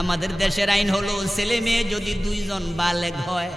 আমাদের দেশের আইন হলো, ছেলে মেয়ে যদি দুইজন বালেগ হয়,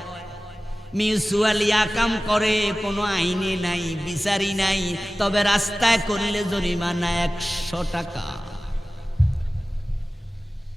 মিউচুয়ালি আকাম করে, কোনো আইনে নাই বিচারি নাই, তবে রাস্তায় করলে জরিমানা একশো টাকা।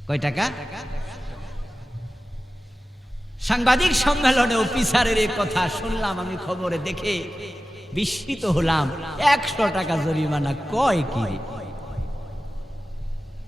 কয় টাকা? সাংবাদিক সম্মেলনে অফিসারের এই কথা শুনলাম, আমি খবরে দেখে বিস্মিত হলাম। একশো টাকা জরিমানা কয় কি?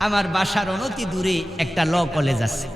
আমার বাসার অনতি দূরে একটা ল কলেজ আছে।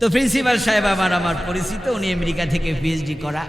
তো প্রিন্সিপাল সাহেব আমার আমার পরিচিত, উনি আমেরিকা থেকে পিএইচডি করা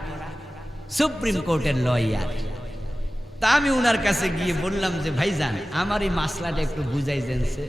সুপ্রিম কোর্টের লয়ার তা আমি ওনার কাছে গিয়ে বললাম যে ভাই ভাইজান, আমার এই মাসলাটা একটু বুঝাই জেনছে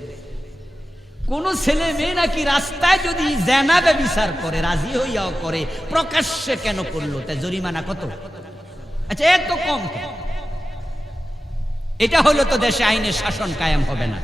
কোন ছেলে মেয়ে নাকি রাস্তায় যদি জেনাবে বিচার করে, রাজি হইয়াও করে, প্রকাশ্যে কেন করল? তাই জরিমানা কত? আচ্ছা এত কম? এটা হলো তো দেশে আইনের শাসন কায়েম হবে না।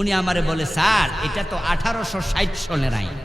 উনি আমারে বলে, স্যার, এটা তো আঠারোশো ষাট সনের আইন।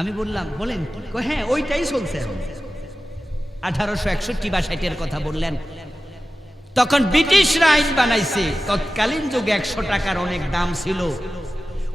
আমি বললাম, বলেন হ্যাঁ ওইটাই চলছে আঠারোশো একষট্টি বা ষাটের কথা বললেন। তখন ব্রিটিশরা আইন বানাইছে। তৎকালীন যুগে একশো টাকার অনেক দাম ছিল।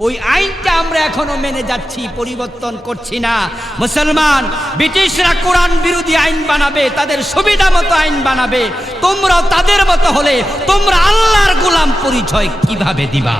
ওই আইনটা আমরা এখনও মেনে যাচ্ছি, পরিবর্তন করছি না। মুসলমান, ব্রিটিশরা কোরআন বিরোধী আইন বানাবে, তাদের সুবিধা মতো আইন বানাবে, তোমরাও তাদের মতো হলে তোমরা আল্লাহর গোলাম পরিচয় কীভাবে দিবা?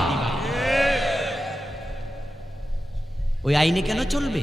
ওই আইনে কেন চলবে?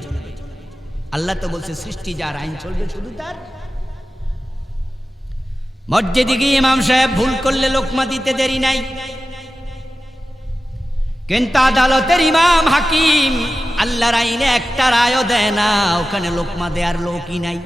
আল্লাহ তো বলছে, সৃষ্টি যার আইন চলবে শুধু তার। মসজিদে গিয়ে ইমাম সাহেব ভুল করলে লোকমা দিতে দেরি নাই। কিন্তু আদালতের ইমাম হাকিম আল্লাহর আইনে একটা রায়ও দেয় না, ওখানে লোকমা দেয়ার লোকই নাই।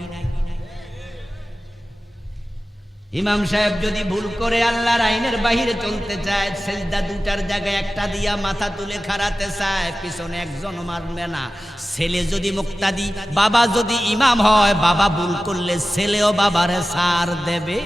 ইমাম সাহেব যদি ভুল করে আল্লাহর আইনের বাহিরে চলতে চায়, সেজদা দুটার জায়গায় একটা দিয়া মাথা তুলে খাড়াতে চায়, পিছনে একজন মারবে না। ছেলে যদি মুক্তাদি, বাবা যদি ইমাম হয়, বাবা ভুল করলে ছেলেও বাবারে সার দেবে।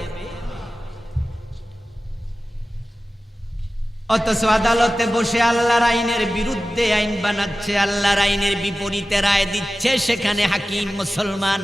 অথচ আদালতে বসে আল্লাহর আইনের বিরুদ্ধে আইন বানাচ্ছে, আল্লাহর আইনের বিপরীতে রায় দিচ্ছে সেখানে হাকিম মুসলমান,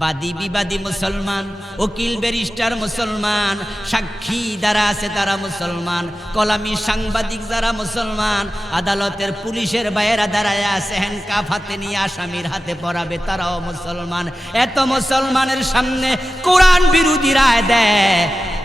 বাদী বিবাদী মুসলমান, উকিল ব্যারিস্টার মুসলমান, সাক্ষী যারা আছে তারা মুসলমান, কলামি সাংবাদিক যারা মুসলমান, আদালতের পুলিশের বাইরা দাঁড়ায় আছে হ্যান্ডকাফ হাতে নিয়ে আসামির হাতে পড়াবে তারাও মুসলমান। এত মুসলমানের সামনে কোরআন বিরোধী রায় দেয়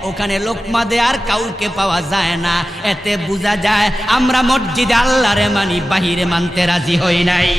ওখানে লোকমা আর কাউকে পাওয়া যায় না। এতে বোঝা যায়, আমরা মসজিদে আল্লাহরে মানি, বাহিরে মানতে রাজি হই নাই।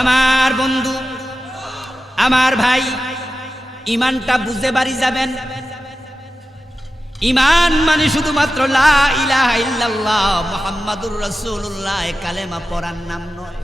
আমার বন্ধু, আমার ভাই, ইমানটা বুঝে বাড়ি যাবেন। ইমান মানে শুধুমাত্র লা কালেমা পড়ার নাম নয়।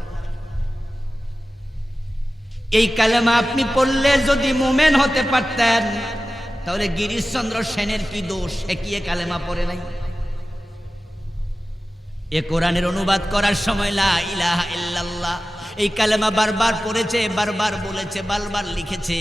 এই কালেমা আপনি পড়লে যদি মুমেন হতে পারতেন, তাহলে গিরিশচন্দ্র সেনের কি দোষ? সে কি এ কালেমা পড়ে নাই? এ কোরআনের অনুবাদ করার সময় লা ইলাহা ইল্লাল্লাহ, এই কালেমা বারবার পড়েছে, বারবার বলেছে, বারবার লিখেছে।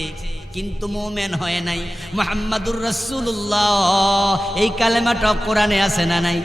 কিন্তু মোমেন হয় নাই। মোহাম্মদুর রসুল্লাহ এই কালেমাটা কোরআনে আছে না নাই?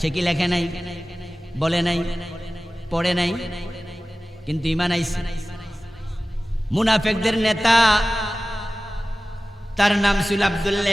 সে কি লেখে নাই? বলে নাই? পড়ে নাই? কিন্তু ইমান আইছে। মুনাফেকদের নেতা, তার নাম ছিল আব্দুল্লাহ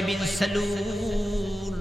ইবনে সালুল।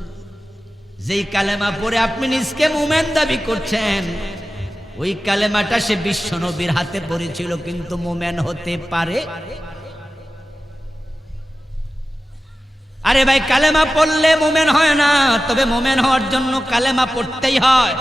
যেই কালেমা পড়ে আপনি নিজকে মুমেন দাবি করছেন, ওই কালেমাটা সে বিশ্ব নবীর হাতে পড়েছিল, কিন্তু মোমেন হতে পারে আরে ভাই, কালেমা পড়লে মোমেন হয় না, তবে মোমেন হওয়ার জন্য কালেমা পড়তেই হয়।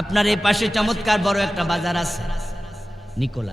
আপনার এই পাশে চমৎকার বড় একটা বাজার আছে, নিকোলা।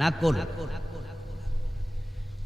না কোল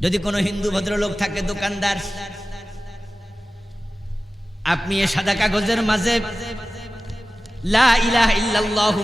যদি কোনো হিন্দু ভদ্রলোক থাকে, দোকানদার, আপনি এ সাদা কাগজের মাঝে, লা ইলাহা ইল্লাল্লাহু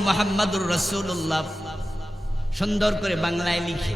সুন্দর করে বাংলায় লিখে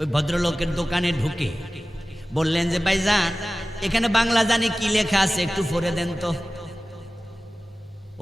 ওই ভদ্রলোকের দোকানে ঢুকে বললেন যে ভাই যান এখানে বাংলা জানি কি লেখা আছে, একটু পড়ে দেন তো।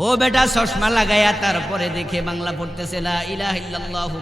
ও বেটা, চশমা লাগাইয়া তারপরে দেখে বাংলা পড়তেছে না ইলাহ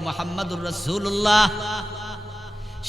মোহাম্মদুর রসুল্লাহ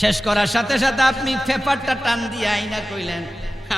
শেষ করার সাথে সাথে আপনি পেপারটা টান দিয়ে আইনা কইলেন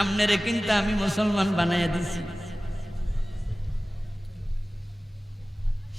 আপনারে কিন্তু আমি মুসলমান বানাইয়া দিছি।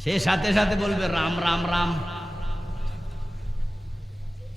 সে সাথে সাথে বলবে, রাম রাম রাম।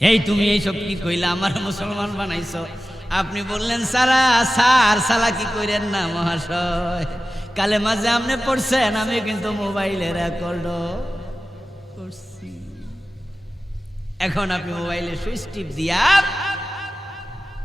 এই তুমি এইসব কি কইলা? আমার মুসলমান বানাইছো। আপনি বললেন, সারা সার সালা কি কইরেন না মহাশয়? কালে মাঝে আপনি পড়ছেন, আমি কিন্তু মোবাইলে রেকর্ড করছি এখন আপনি মোবাইলে সুইচ টিপ দিয়া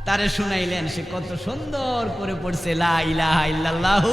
তারে শুনাইলেন, সে কত সুন্দর করে পড়ছে, লা ইলাহা ইল্লাল্লাহু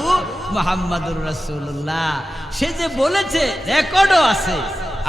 মুহাম্মাদুর রাসূলুল্লাহ। সে যে বলেছে রেকর্ডও আছে।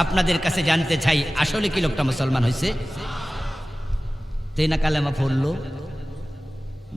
আপনাদের কাছে জানতে চাই, আসলে কি লোকটা মুসলমান হয়েছে তুই না কালেমা পড়ল।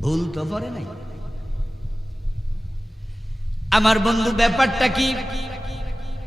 ভুল তো পড়ে নাই। আমার বন্ধু, ব্যাপারটা কি?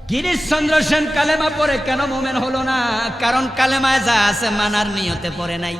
গিরিশ চন্দ্র সেন কালেমা পরে কেন মোমেন হলো না? কারণ কালেমায় যা আছে মানার নিয়তে পড়ে নাই।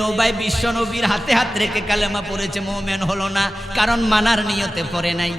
উবাই বিশ্ব নবীর হাতে হাত রেখে কালেমা পড়েছে, মোমেন হলো না। কারণ মানার নিয়তে পড়ে নাই।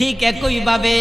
ঠিক একইভাবে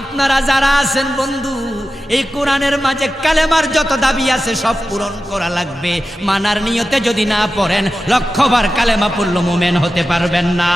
আপনারা যারা আছেন বন্ধু, এই কোরআনের মাঝে কালেমার যত দাবি আছে সব পূরণ করা লাগবে। মানার নিয়তে যদি না পড়েন লক্ষ্যবার কালেমা পড়ল মোমেন হতে পারবেন না।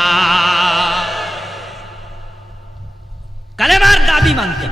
কালেমার দাবি মানতে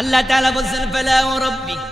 আল্লাহ তালা বলছেন, ফালা রাব্বিক,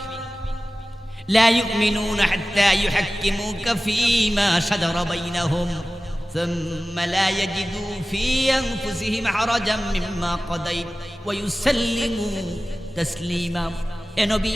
লা ইউমিনুনা হাত্তা ইউহাক্কিমুকা ফীমা শাজারা বাইনাহুম। ثم لا يجدوا في أنفسهم حرجا مما قضيت ويسلموا تسليما এ নবী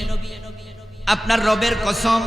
আপনার রবের কসম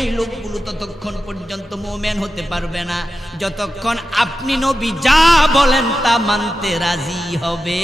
এই লোকগুলো ততক্ষণ পর্যন্ত মোমেন হতে পারবে না যতক্ষণ আপনি নবী যা বলেন তা মানতে রাজি হবে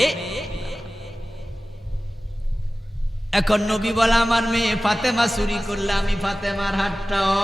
এখন নবী বলা আমার মেয়ে ফাতেমা চুরি করলে আমি ফাতেমার হাতটাও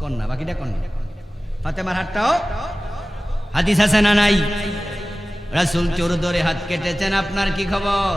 কন্যা বাকিটা কন্যা ফাতেমার হাতটাও? হাদিস আছে না নাই? রাসুল চোর ধরে হাত কেটেছেন, আপনার কি খবর?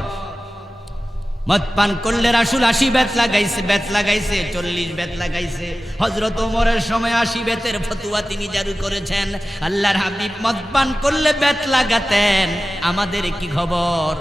মদ পান করলে রাসুল আশি বেত লাগাইছে বেত লাগাইছে, চল্লিশ বেত লাগাইছে। হজরত ওমরের সময় আশি বেতের ফতুয়া তিনি জারি করেছেন। আল্লাহর হাবিব মদ পান করলে বেত লাগাতেন। আমাদের কি খবর?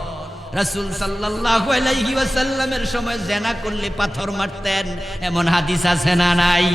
রাসূল সাল্লাল্লাহু আলাইহি ওয়াসাল্লামের সময় জেনা করলে পাথর মারতেন। এমন হাদিস আছে না নাই?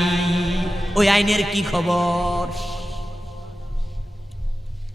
ওই আইনের কি খবর?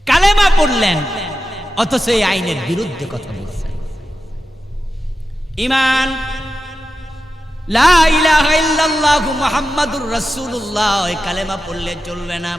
কালেমা পড়লেন, অথচ এই আইনের বিরুদ্ধে কথা বলছেন। ইমান, লা ইলাহা ইল্লাল্লাহু মুহাম্মাদুর রাসূলুল্লাহ কালেমা পড়লে চলবে না।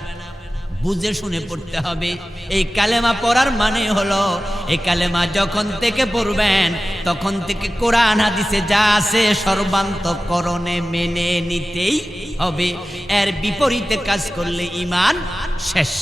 বুঝে শুনে পড়তে হবে। এই কালেমা পড়ার মানে হলো, এই কালেমা যখন থেকে পড়বেন, তখন থেকে কোরআন হাদিসে যা আছে সর্বান্তকরণে মেনে নিতেই হবে। এর বিপরীতে কাজ করলে ইমান শেষ।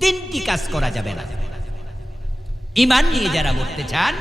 তিনটি কাজ করা যাবে না। ইমান নিয়ে যারা বলতে চান,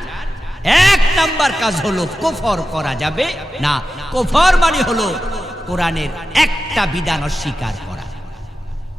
এক নাম্বার কাজ হলো কুফর করা যাবে না। কুফর মানে হলো কোরআনের একটা বিধান অস্বীকার করা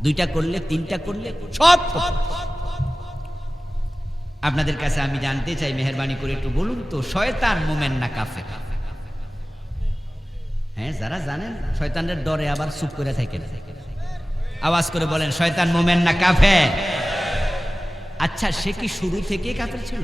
দুইটা করলে, তিনটা করলে, সব আপনাদের কাছে আমি জানতে চাই, মেহরবানি করে একটু বলুন তো, শয়তান মোমেন না কাফে হ্যাঁ যারা জানেন শয়তানের ডরে আবার চুপ করে থাকে আওয়াজ করে বলেন, শয়তান মোমেন না কাফে আচ্ছা সে কি শুরু থেকে কাফের ছিল?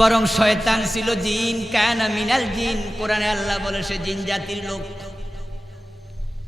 বরং শয়তান ছিল জিন কায়না মিনাল জিন। কোরআনে আল্লাহ বলে, সে জিন জাতির লোক।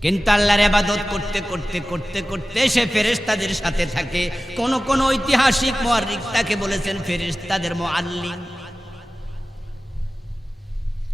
কিন্তু আল্লাহর আবাদত করতে করতে করতে করতে সে ফেরেশতাদের সাথে থাকে। কোন কোন ঐতিহাসিক মুহাররিক তাকে বলেছেন ফেরেশতাদের মুআল্লিম।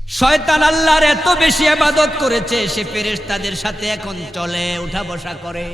শয়তান আল্লাহর এত বেশি আবাদত করেছে, সে ফেরেশতাদের সাথে এখন চলে, উঠা বসা করে।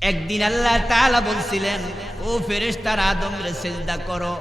একদিন আল্লাহ তাআলা বলছিলেন, ও ফেরেশতার আদম রে সেজদা করো।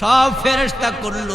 সব ফেরেশতা করল,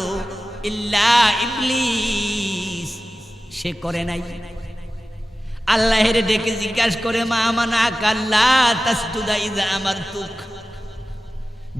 ইল্লা ইবলিস। সে করে নাই। আল্লাহের ডেকে জিজ্ঞাসা করে, মা আমানা কাল্লা ইযা আমারতুক?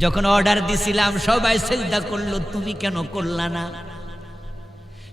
যখন অর্ডার দিছিলাম, সবাই সেজদা করল, তুমি কেন করলা না?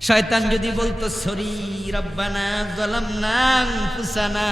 শয়তান যদি বলতো, সরি, রব্বানা জালামনা আনফুসানা।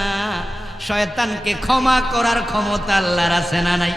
শয়তানকে ক্ষমা করার ক্ষমতা আল্লাহর আছে না নাই।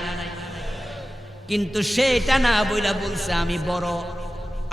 কিন্তু সে এটা না বইলা বলছে, আমি বড়,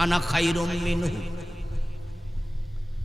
আনা খাইরুম মিনহু।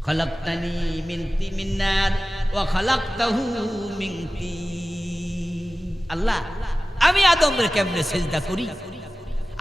খলাকতানি মিন তিমিন নার ওয়া খলাকতাহু আল্লাহ, আমি আদমের কেমনে সেজদা করি?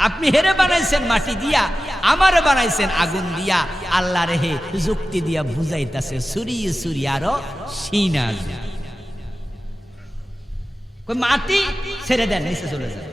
আপনি হেরে বানাইছেন মাটি দিয়া, আমারে বানাইছেন আগুন দিয়া আল্লাহ রেহে যুক্তি দিয়া বুঝাইতাছে সুরিয়ে সুরি আরও সিনা। কই মাটি ছেড়ে দেন, নিচে চলে যাবে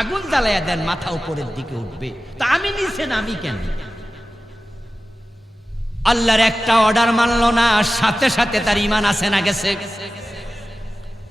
আগুন জ্বালাইয়া দেন, মাথা উপরের দিকে উঠবে। তা আমি নিচে আমি কেন? আল্লাহর একটা অর্ডার মানলো না, সাথে সাথে তার ইমান আছে না গেছে।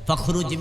ফখরুজ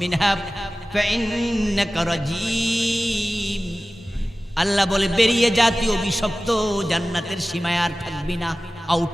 আল্লাহ বলে, বেরিয়ে জাতি অভিশপ্ত, জান্নাতের সীমায় আর থাকবি না আউট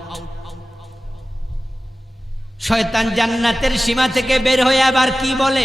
শয়তান জান্নাতের সীমা থেকে বের হয়ে আবার কি বলে?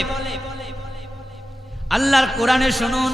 আল্লাহর কোরআনে শুনুন,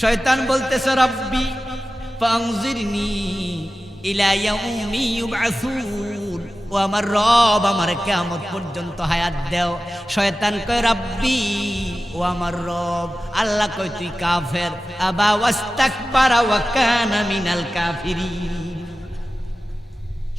শয়তান বলতেছে, রব্বি ফাংজিরনি আমার রব আমার পর্যন্ত হায়াত শয়তান কয়, রব্বি ও আমার রব, আল্লাহ কয়, তুই কাফের। আবা মিনাল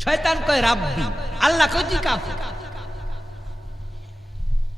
শয়তান কয় আল্লাহ কয়, তুই কাফের।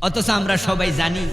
অথচ আমরা সবাই জানি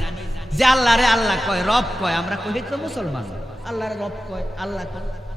যে আল্লাহরে আল্লাহ কয়, রব কয়। আমরা কই তো মুসলমান। আল্লাহরে রব কয়, আল্লাহ কয়।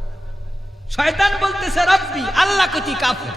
শয়তান বলতেছে, রব্বি, আল্লাহ কতি কাফের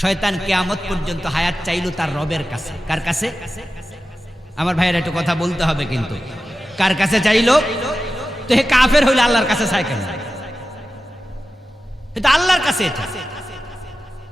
শয়তান কেয়ামত পর্যন্ত হায়াত চাইলো তার রবের কাছে। কার কাছে? আমার ভাইয়ের একটু কথা বলতে হবে কিন্তু। কার কাছে চাইলো? তো হে কাফের হইলে আল্লাহর কাছে চায় কেন? এটা আল্লাহর কাছে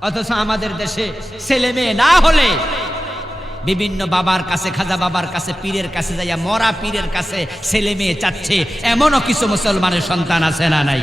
অথচ আমাদের দেশে ছেলে মেয়ে না হলে বিভিন্ন বাবার কাছে, খাজা বাবার কাছে, পীরের কাছে যাইয়া মরা পীরের কাছে ছেলে মেয়ে চাচ্ছে, এমনও কিছু মুসলমানের সন্তান আছে না নাই?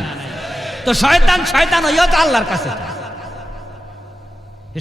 তো শয়তান শয়তান হইও তো আল্লাহর কাছে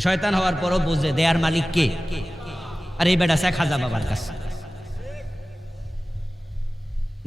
শয়তান হওয়ার পরও বুঝে, দেয়ার মালিক কে? আর এই বেটা সে খাজা বাবার কাছে।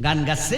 গান গাচ্ছে,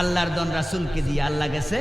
আল্লাহর দন রাসুলকে দিয়ে আল্লাহ গেছে,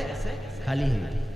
খালি হয়ে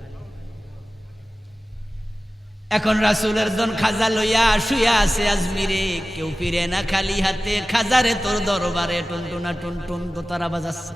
এখন রাসুলের দন খাজা লইয়া শুয়া আছে আজমিরে। কেউ ফিরে না খালি হাতে। খাজারে তোর দরবারে টুনটুনা টুনটুন দোতারা বাজাচ্ছে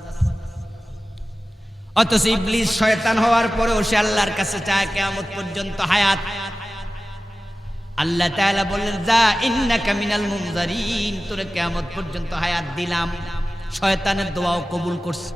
অথচ ইবলিস শয়তান হওয়ার পরেও সে আল্লাহর কাছে চায় কেয়ামত পর্যন্ত হায়াত। আল্লাহ তাআলা বললেন, যা ইন্নাকা মিনাল মুনজারিন। তোরে কিয়ামত পর্যন্ত হায়াত দিলাম। শয়তানের দোয়াও কবুল করছে।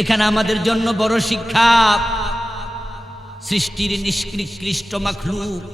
এখানে আমাদের জন্য বড় শিক্ষা। সৃষ্টির নিষ্কৃষ্ট মাখলুক,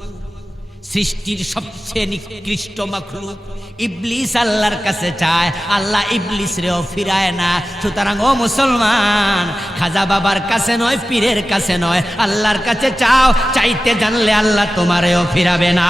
সৃষ্টির সবচেয়ে নিকৃষ্ট মাখলুক ইবলিস আল্লাহর কাছে চায়। আল্লাহ ইবলিস রেও ফিরায় না। সুতরাং ও মুসলমান, খাজা বাবার কাছে নয়, পীরের কাছে নয়, আল্লাহর কাছে চাও, চাইতে জানলে আল্লাহ তোমারেও ফিরাবে না।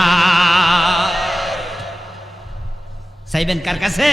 চাইবেন কার কাছে?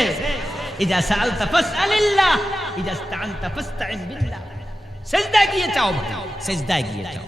ইজা সাআলতা ফাসআলিল্লাহ, ইজা ইসতাআনতা ফাসতাইন বিল্লাহ। সেজদায় গিয়ে চাও, সেজদায় গিয়ে চাও।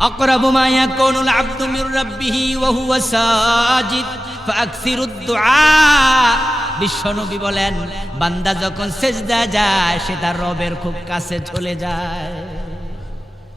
أقرب ما يكون العبد من ربه وهو ساجد فأكثر الدعاء বিশ্বনবী বলেন বান্দা যখন সেজদা যায় সে তার রবের খুব কাছে চলে যায়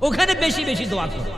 ওখানে বেশি বেশি দোয়া করে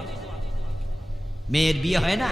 মেয়ের বিয়ে হয় না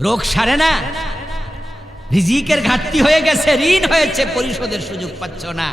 রোগ সারে না রিজিকের ঘাটতি হয়ে গেছে ঋণ হয়েছে পরিশোধের সুযোগ পাচ্ছ না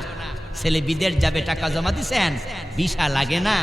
ছেলে বিদেশ যাবে টাকা জমা দিছেন বিশা লাগে না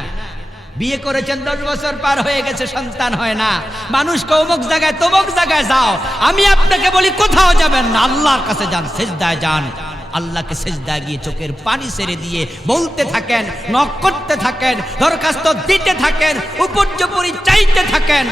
বিয়ে করেছেন, দশ বছর পার হয়ে গেছে, সন্তান হয় না। মানুষ অমুক জায়গায়, তমুক জায়গায় যাও। আমি আপনাকে বলি, কোথাও যাবেন না। আল্লাহর কাছে যান, সেজদায় যান। আল্লাহকে সেজদায় গিয়ে চোখের পানি সেরে দিয়ে বলতে থাকেন নক করতে থাকেন, দরখাস্ত দিতে থাকেন উপর্যপরি চাইতে থাকেন।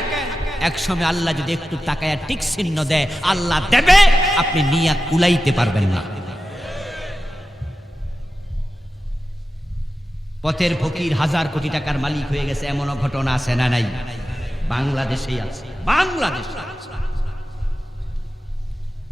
একসময় আল্লাহ যদি একটু তাকায়া টিক চিহ্ন দেয়, আল্লাহ দেবে, আপনি নিয়া কুলাইতে পারবেন না। পথের ফকির হাজার কোটি টাকার মালিক হয়ে গেছে, এমনও ঘটনা আছে না নাই? বাংলাদেশেই আছে। বাংলাদেশ!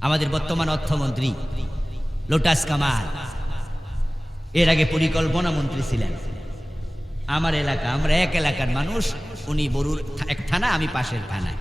আমাদের বর্তমান অর্থমন্ত্রী লোটাস কামাল, এর আগে পরিকল্পনা মন্ত্রী ছিলেন। আমার এলাকা, আমরা এক এলাকার মানুষ, উনি বরুর এক থানা, আমি পাশের থানায়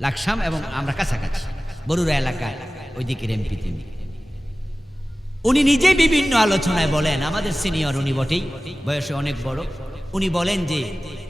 লাকসাম এবং আমরা কাছাকাছি। বরুরা এলাকায় ওই দিকের এমপি তিনি। উনি নিজেই বিভিন্ন আলোচনায় বলেন, আমাদের সিনিয়র উনি বটেই, বয়সে অনেক বড়। উনি বলেন যে,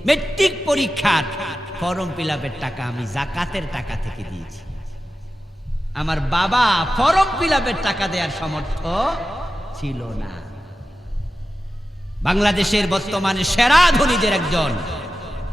মেট্রিক পরীক্ষার ফর্ম ফিল টাকা আমি জাকাতের টাকা থেকে দিয়েছি। আমার বাবা ফর্ম ফিল টাকা দেওয়ার সমর্থ ছিল না। বাংলাদেশের বর্তমানে সেরা ধনীদের একজন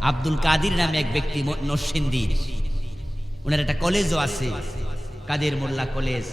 আব্দুল কাদির নামে এক ব্যক্তি নরসিংদীর ওনার একটা কলেজও আছে, কাদের মোল্লা কলেজ।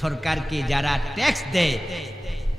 সরকারকে যারা ট্যাক্স দেয়,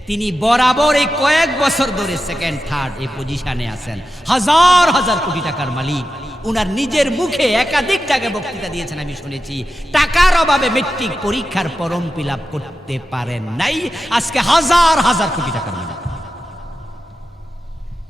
তিনি বরাবর এই কয়েক বছর ধরে সেকেন্ড থার্ড এই পজিশনে আছেন। হাজার হাজার কোটি টাকার মালিক। উনার নিজের মুখে একাধিক জায়গায় বক্তৃতা দিয়েছেন, আমি শুনেছি। টাকার অভাবে মেট্রিক পরীক্ষার পরম পিলাপ করতে পারেন নাই। আজকে হাজার হাজার কোটি টাকার মালিক।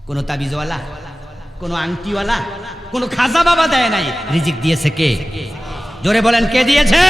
কোনো তাবিজওয়ালা, কোনো আংটিওয়ালা, কোনো খাজা বাবা দেয় নাই। রিজিক দিয়েছে কে? জোরে বলেন, কে দিয়েছে?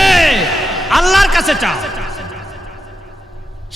আল্লাহর কাছে চাও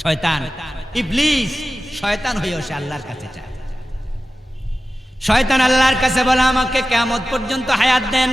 শয়তান। ইবলিস, শয়তান হয়েও সে আল্লাহর কাছে চায় শয়তান আল্লাহর কাছে বলে, আমাকে কেমন পর্যন্ত হায়াত দেন।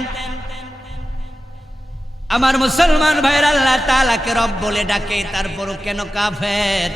আমার মুসলমান ভাইয়ের আল্লাহ তালাকে রব বলে ডাকে, তারপরও কেন কাফের?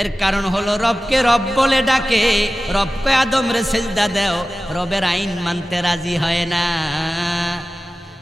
এর কারণ হলো, রবকে রব বলে ডাকে, রবকে আদম রে সেজদা দেও, রবের আইন মানতে রাজি হয় না।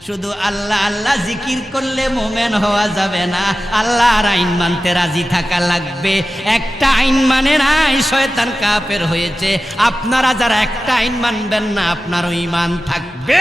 শুধু আল্লাহ আল্লাহ জিকির করলে মোমেন হওয়া যাবে না। আল্লাহর আইন মানতে রাজি থাকা লাগবে। একটা আইন মানে নাই, শয়তান কাফের হয়েছে। আপনারা যারা একটা আইন মানবেন না আপনারও ইমান থাকবে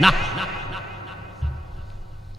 না।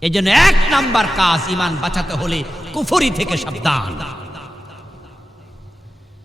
এই জন্য এক নাম্বার কাজ, ইমান বাঁচাতে হলে কুফরি থেকে সাবধান।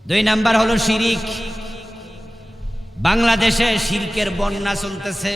দুই নাম্বার হলো শিরিক। বাংলাদেশে শিরকের বন্যা চলতেছে।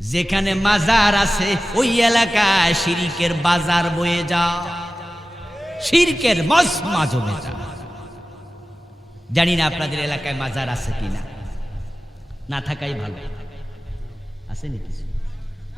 যেখানে মাজার আছে, ওই এলাকায় শিরিকের বাজার বয়ে যা। শিরকের মসমা জমে যা। জানি না আপনাদের এলাকায় মাজার আছে কিনা না। থাকাই ভালো। আছে নাকি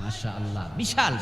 মাশা আল্লাহ বিশাল।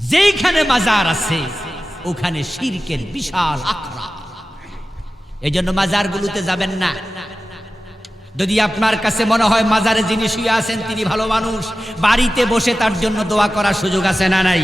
যেইখানে মাজার আছে, ওখানে শিরকের বিশাল আখড়া। এই জন্য মাজারগুলোতে যাবেন না। যদি আপনার কাছে মনে হয় মাজারে যিনি শুয়ে আছেন তিনি ভালো মানুষ, বাড়িতে বসে তার জন্য দোয়া করার সুযোগ আছে না নাই?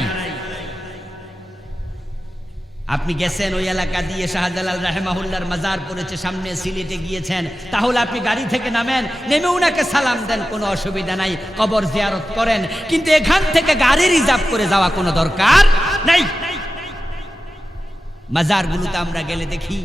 আপনি গেছেন ওই এলাকা দিয়ে শাহজালাল রাহেমাহুল্লার মাজার পড়েছে, সামনে সিলেটে গিয়েছেন। তাহলে আপনি গাড়ি থেকে নামেন, নেমে উনাকে সালাম দেন, কোনো অসুবিধা নাই, কবর জিয়ারত করেন। কিন্তু এখান থেকে গাড়ি রিজার্ভ করে যাওয়া কোনো দরকার নাই। মাজারগুলোতে আমরা গেলে দেখি,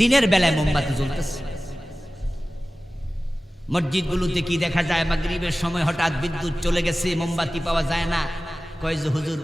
দিনের বেলায় মোমবাতি জ্বলতেছে। মসজিদগুলোতে কি দেখা যায়? মাগরিবের সময় হঠাৎ বিদ্যুৎ চলে গেছে, মোমবাতি পাওয়া যায় না। কয় হুজুর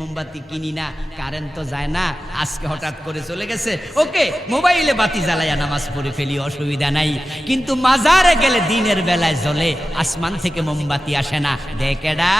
মোমবাতি কিনি না, কারেন্ট তো যায় না, আজকে হঠাৎ করে চলে গেছে। ওকে, মোবাইলে বাতি জ্বালাইয়া নামাজ পড়ে ফেলি, অসুবিধা নাই। কিন্তু মাজারে গেলে দিনের বেলায় জ্বলে, আসমান থেকে মোমবাতি আসে না। দেখেডা,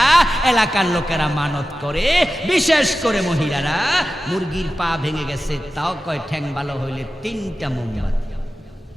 এলাকার লোকেরা মানত করে, বিশেষ করে মহিলারা, মুরগির পা ভেঙে গেছে, তাও কয় ঠ্যাং ভালো হইলে তিনটা মোমবাতি।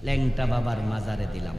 ল্যাংটা বাবার মাজারে দিলাম।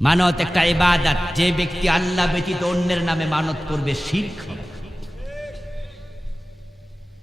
মানত একটা ইবাদত। যে ব্যক্তি আল্লাহ ব্যতীত অন্যের নামে মানত করবে হবে।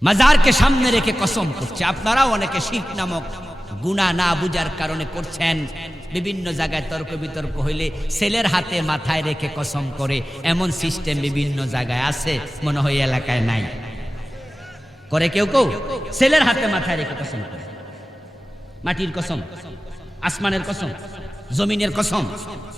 মাজারকে সামনে রেখে কসম করছে। আপনারাও অনেকে শির্ক নামক গুণা না বুঝার কারণে করছেন। বিভিন্ন জায়গায় তর্ক বিতর্ক হইলে ছেলের হাতে মাথায় রেখে কসম করে। এমন সিস্টেম বিভিন্ন জায়গায় আছে, মনে হয় এলাকায় নাই। করে কেউ কেউ? ছেলের হাতে মাথায় রেখে কসম করে। মাটির কসম, আসমানের কসম। জমিনের কসম,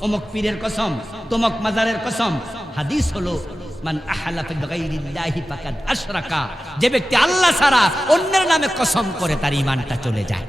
অমক পীরের কসম, তমক মাজারের কসম। হাদিস হলো যে ব্যক্তি আল্লাহ ছাড়া অন্যের নামে কসম করে তার ঈমানটা চলে যায়।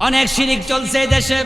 অনেক শিরিক চলছে দেশে।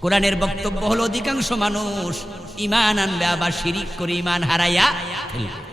কোরআনের বক্তব্য হলো, অধিকাংশ মানুষ ইমান আনবে, আবার শিরিক করে ইমান হারাইয়া ফেলবে।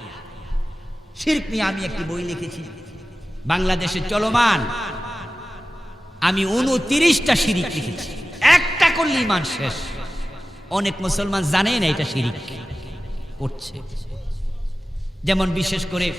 শিরক নিয়ে আমি একটি বই লিখেছি। বাংলাদেশে চলমান। আমি উনতিরিশটা শিরিক লিখেছি। একটা করলে ইমান শেষ। অনেক মুসলমান জানে না এটা শিরিক। করছে। যেমন বিশেষ করে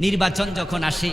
নির্বাচন যখন আসে,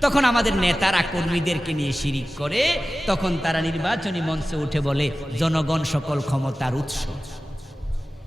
তখন আমাদের নেতারা কর্মীদেরকে নিয়ে শিরিক করে, তখন তারা নির্বাচনী মঞ্চে উঠে বলে, জনগণ সকল ক্ষমতার উৎস।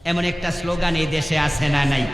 এমন একটা স্লোগান এই দেশে আছে না নাই?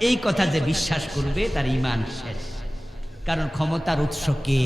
এই কথা যে বিশ্বাস করবে, তার ইমান শেষ। কারণ ক্ষমতার উৎস কে?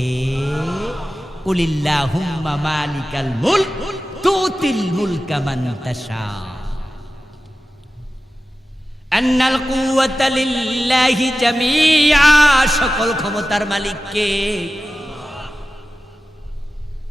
সকল ক্ষমতার মালিক কে?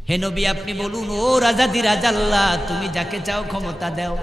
হে নবী, আপনি বলুন, ও রাজাদি রাজাল্লাহ তুমি যাকে চাও ক্ষমতা দাও,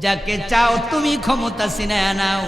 যাকে চাও তুমি ক্ষমতা সিনায় নাও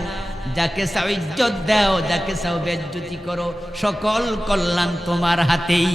যাকে চাও ইজ্জত দাও, যাকে চাও বেজ্জতি করো, সকল কল্যাণ তোমার হাতেই।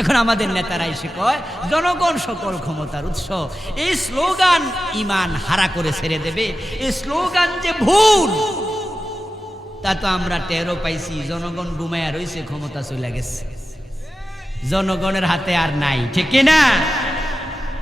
এখন আমাদের নেতারা এসে কয়, জনগণ সকল ক্ষমতার উৎস। এই স্লোগান ইমান হারা করে ছেড়ে দেবে। এই স্লোগান যে ভুল, তা তো আমরা টেরও পাইছি, জনগণ ঘুমায়া রইছে, ক্ষমতা চলে গেছে। জনগণের হাতে আর নাই, ঠিক না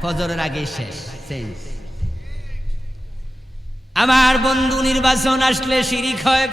ফজরের আগে শেষ শেষ আমার বন্ধু নির্বাচন আসলে শিরিক হয়।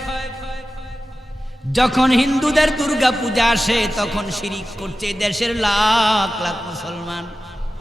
যখন হিন্দুদের দুর্গা পূজা আসে, তখন শিরিক করছে দেশের লাখ লাখ মুসলমান।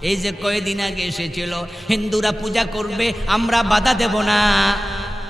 এই যে কয়দিন আগে এসেছিল, হিন্দুরা পূজা করবে, আমরা বাধা দেব না।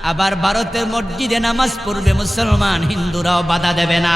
আবার ভারতের মসজিদে নামাজ পড়বে মুসলমান, হিন্দুরাও বাধা দেবে না।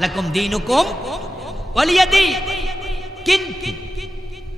লাকুম দিন। হুকুম কিন্তু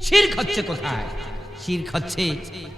শির্ক হচ্ছে কোথায়? শির্ক হচ্ছে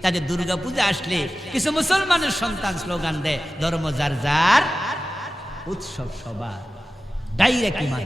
তাদের দুর্গা পূজা আসলে কিছু মুসলমানের সন্তান স্লোগান দেয়, ধর্ম যার যার, উৎসব সবার। ডাইরেক্ট ইমান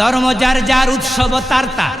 ধর্ম যার যার, উৎসব তার তার।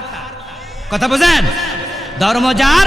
কথা বোঝেন? ধর্ম যার,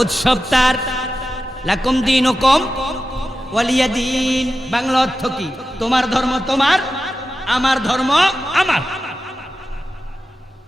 উৎসব তার। লাকুম দিন ও কম ওয়ালিয়া দিন। বাংলা অর্থ কি? তোমার ধর্ম তোমার, আমার ধর্ম আমার।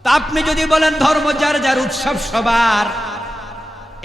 তা আপনি যদি বলেন ধর্ম যার যার উৎসব সবার,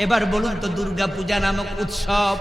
এবার বলুন তো দুর্গা পূজা নামক উৎসব,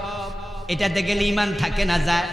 এটাতে গেলে ইমান থাকে না যায়?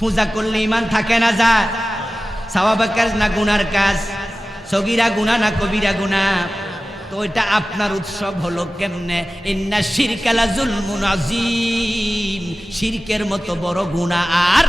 পূজা করলে ইমান থাকে না যায়? সাওয়াবের কাজ না গুনার কাজ? সগিরা গুনা না কবিরা গুনা তো এটা আপনার উৎসব হলো কেমনে? ইন্না শিরকালা জুলমুন আজিম শিরকের মতো বড় গুনাহ আর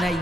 নাই।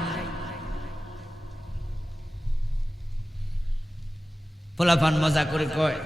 ফোলাফান মজা করে কয়,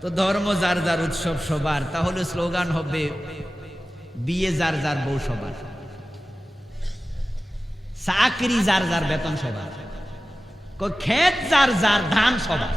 তো ধর্ম যার যার উৎসব সবার, তাহলে স্লোগান হবে, বিয়ে যার যার বউ সবার, চাকরি যার যার বেতন সবার ক্ষেত যার যার ধান সবার।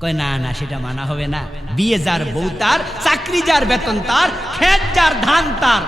কয়, না না, সেটা মানা হবে না, বিয়ে যার বউ তার, চাকরি যার বেতন তার, ক্ষেত যার ধান তার।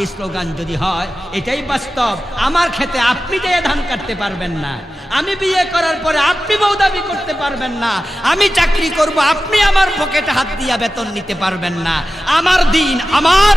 এই স্লোগান যদি হয়, এটাই বাস্তব। আমার ক্ষেতে আপনি যে ধান কাটতে পারবেন না। আমি বিয়ে করার পরে আপনি বউ দাবি করতে পারবেন না। আমি চাকরি করব, আপনি আমার পকেটে হাত দিয়া বেতন নিতে পারবেন না। আমার দিন আমার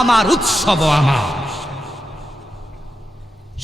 আমার উৎসব আমার।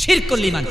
শির করলে ইমান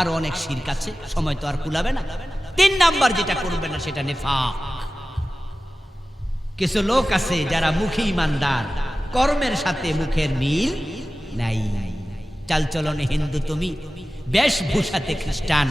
আরও অনেক শির্ক আছে, সময় তো আর কুলাবে না। তিন নাম্বার যেটা করবে না, সেটা নেফাক। কিছু লোক আছে যারা মুখে ইমানদার, কর্মের সাথে মুখের মিল নাই। চালচলনে হিন্দু তুমি বেশভূষাতে খ্রিস্টান।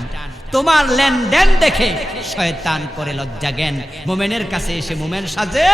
তোমার লেনদেন দেখে শয়তান করে লজ্জা জ্ঞান। মোমেনের কাছে এসে মোমেন সাজে,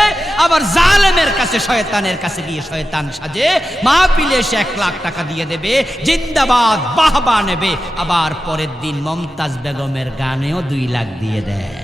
আবার জালেমের কাছে শয়তানের কাছে গিয়ে শয়তান সাজে। মা পিলে এসে এক লাখ টাকা দিয়ে দেবে, জিন্দাবাদ, বাহবা নেবে। আবার পরের দিন মমতাজ বেগমের গানেও দুই লাখ দিয়ে দেয়।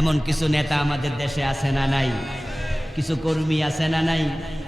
এমন কিছু নেতা আমাদের দেশে আছে না নাই? কিছু কর্মী আছে না নাই?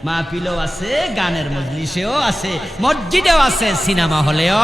মাহফিলও আছে, গানের মজলিসেও আছে, মসজিদেও আছে, সিনেমা হলেও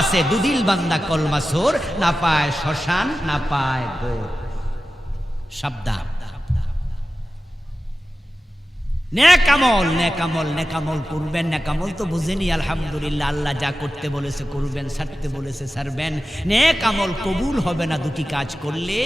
আছে। দুদিল বান্দা কলমাসুর না পায় শ্মশান, না পায় গো সাবধান। নেকামল নেকামল নেকামল করবেন, নেকামল তো বুঝেনি, আলহামদুলিল্লাহ, আল্লাহ যা করতে বলেছে করবেন, ছাড়তে বলেছে ছাড়বেন। নেকামল কবুল হবে না দুটি কাজ করলে,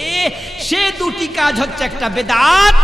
সে দুটি কাজ হচ্ছে একটা বেদাত।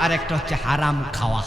আর একটা হচ্ছে হারাম খাওয়া।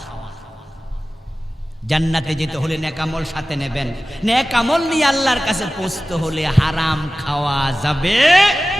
জান্নাতে যেতে হলে নেকামল সাথে নেবেন। নেকামল নিয়ে আল্লাহর কাছে পৌঁছতে হলে হারাম খাওয়া যাবে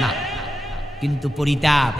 না। কিন্তু পরিতাপ,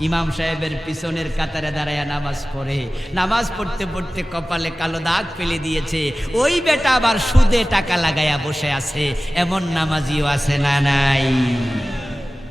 ইমাম সাহেবের পিছনের কাতারে দাঁড়ায় নামাজ পড়ে। নামাজ পড়তে পড়তে কপালে কালো দাগ ফেলে দিয়েছে। ওই বেটা আবার সুদে টাকা লাগাইয়া বসে আছে। এমন নামাজিও আছে না নাই?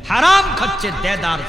হারাম খাচ্ছে দেদার।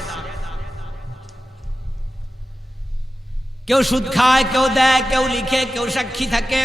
কেউ সুদ খায়, কেউ দেয়, কেউ লিখে, কেউ সাক্ষী থাকে।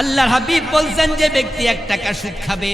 আল্লাহর হাবিব বলছেন যে ব্যক্তি এক টাকা সুদ খাবে।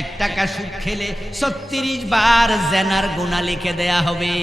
এক টাকা সুদ খেলে ছত্রিশ বার জেনার গোনা লিখে দেয়া হবে।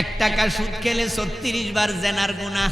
এক টাকা সুদ খেলে ছত্রিশ বার জেনার গোনা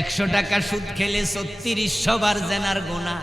একশো টাকা সুদ খেলে ছত্রিশশো বার জেনার গোনা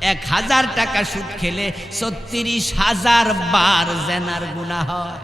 এক হাজার টাকা সুদ খেলে ছত্রিশ হাজার বার জেনার গুণা হয়।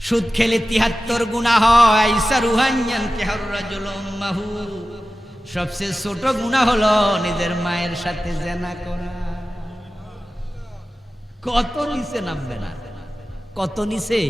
সুদ খেলে তিহাত্তর গুণা হয়। সবচেয়ে ছোট গুণা হলো নিজের মায়ের সাথে জেনা করা। কত নিচে নামবে না? কত নিচে?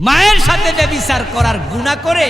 মায়ের সাথে ব্যবিচার করার গুণা করে,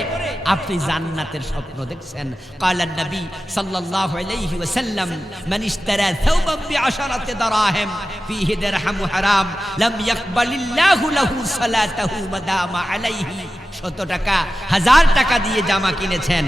আপনি জান্নাতের স্বপ্ন দেখছেন। কালান নবী সাল্লাল্লাহু আলাইহি ওয়াসাল্লাম, মান ইশতারা থাওবান বিআশারাতি দারাহিম, ফীহি দিরহামু হারাম, লাম ইয়াকবালিল্লাহু লাহু সালাতাহু মাদামা আলাইহি। শত টাকা, হাজার টাকা দিয়ে জামা কিনেছেন,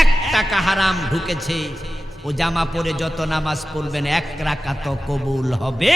এক টাকা হারাম ঢুকেছে। ও জামা পরে যত নামাজ পড়বেন, এক রাকাত কবুল হবে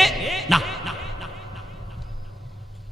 না।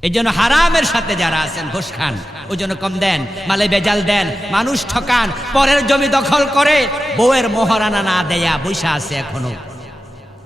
এই জন্য হারামের সাথে যারা আছেন ঘোষ খান ওই জন্য কম দেন, মালে বেজাল দেন, মানুষ ঠকান, পরের জমি দখল করে, বউয়ের মোহরানা না দেয়া, বৈশা আছে এখনও।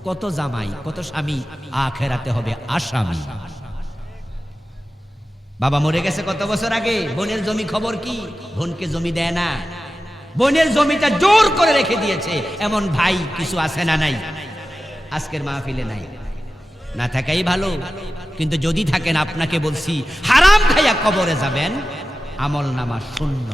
কত জামাই, কত স্বামী, আখেরাতে হবে আসামি। বাবা মরে গেছে কত বছর আগে, বোনের জমি খবর কি? বোনকে জমি দেয় না। বোনের জমিটা জোর করে রেখে দিয়েছে, এমন ভাই কিছু আছে না নাই? আজকের মাহফিলে নাই। না থাকাই ভালো। কিন্তু যদি থাকেন, আপনাকে বলছি, হারাম খাইয়া কবরে যাবেন, আমল নামা শূন্য।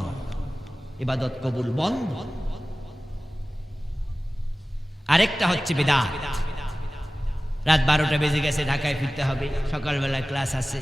ইবাদত কবুল বন্ধ। আরেকটা হচ্ছে বেদা রাত বারোটা বেজে গেছে, ঢাকায় ফিরতে হবে। সকালবেলা ক্লাস আছে।